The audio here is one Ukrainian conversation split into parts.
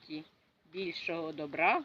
Світі більшого добра,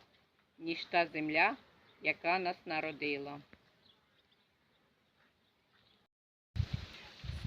ніж та земля, яка нас народила.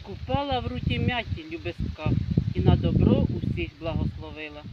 Купала в руті мяті любеска і на добро усіх благословила.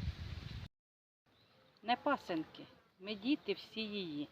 Не пасенки, ми діти всі її,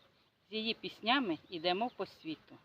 з її піснями йдемо по світу.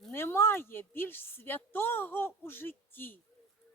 Немає більш святого у житті,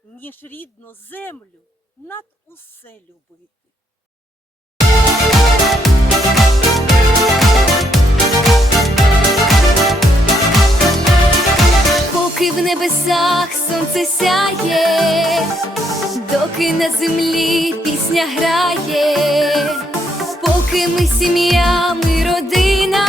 ніж рідну землю над усе любити. Поки в небесах сонце сяє, доки на землі пісня грає, поки ми сім'я, ми родина,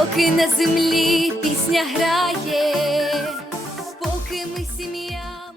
доки на землі пісня грає, поки ми сім'я,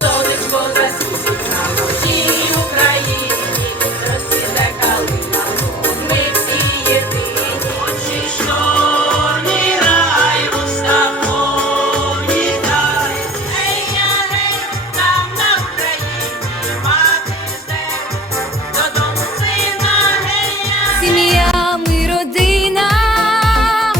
ми родина.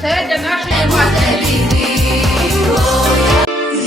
Це для нашої матері.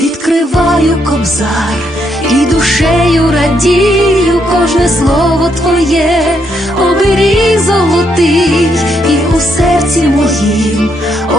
Відкриваю кобзар і душею радію кожне слово твоє, оберіг золотий, і у серці моїм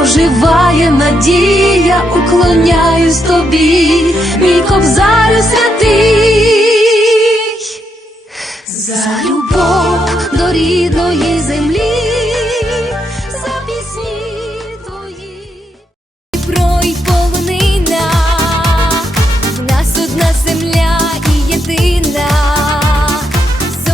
оживає надія, уклоняюсь тобі, мій кобзарю святий.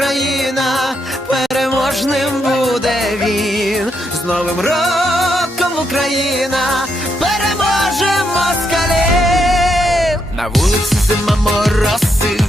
Україна, переможним буде він. З Новим роком Україна, переможе москалів. На вулиці зима мороси,